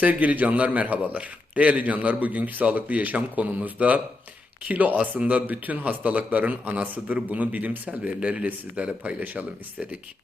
Sevgili canlar merhabalar. Değerli canlar bugünkü sağlıklı yaşam konumuzda kilo aslında bütün hastalıkların anasıdır. Bunu bilimsel verileriyle sizlerle paylaşalım istedik.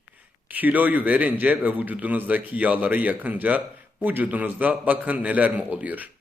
Kiloyu verince ve vücudunuzdaki yağları yakınca vücudunuzda bakın neler mi oluyor.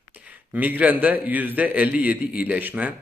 Migrende %57 iyileşme,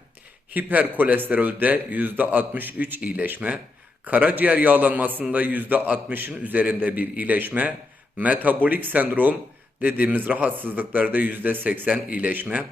hiperkolesterolde %63 iyileşme, karaciğer yağlanmasında %60'ın üzerinde bir iyileşme, metabolik sendrom dediğimiz rahatsızlıklarda %80 iyileşme,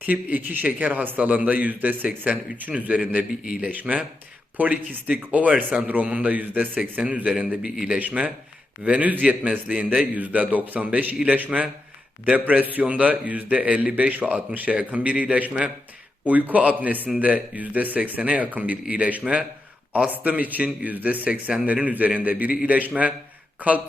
tip 2 şeker hastalığında %83'ün üzerinde bir iyileşme, polikistik over sendromunda %80'in üzerinde bir iyileşme, venüz yetmezliğinde %95 iyileşme, depresyonda %55 ve 60'a yakın bir iyileşme, uyku apnesinde %80'e yakın bir iyileşme, astım için %80'lerin üzerinde bir iyileşme, kalp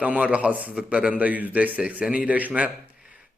damar rahatsızlıklarında %80 iyileşme,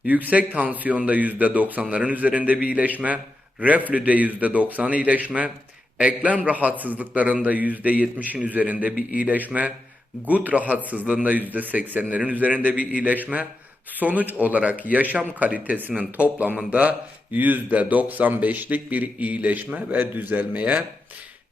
yüksek tansiyonda %90'ların üzerinde bir iyileşme, reflüde %90 iyileşme, eklem rahatsızlıklarında %70'in üzerinde bir iyileşme, gut rahatsızlığında %80'lerin üzerinde bir iyileşme, sonuç olarak yaşam kalitesinin toplamında %95'lik bir iyileşme ve düzelmeye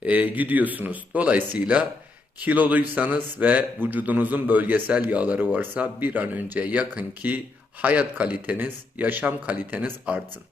e, gidiyorsunuz. Dolayısıyla kiloluysanız ve vücudunuzun bölgesel yağları varsa bir an önce yakın ki hayat kaliteniz, yaşam kaliteniz artsın.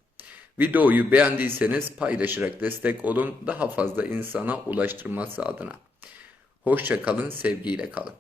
Videoyu beğendiyseniz paylaşarak destek olun daha fazla insana ulaştırması adına. Hoşça kalın, sevgiyle kalın.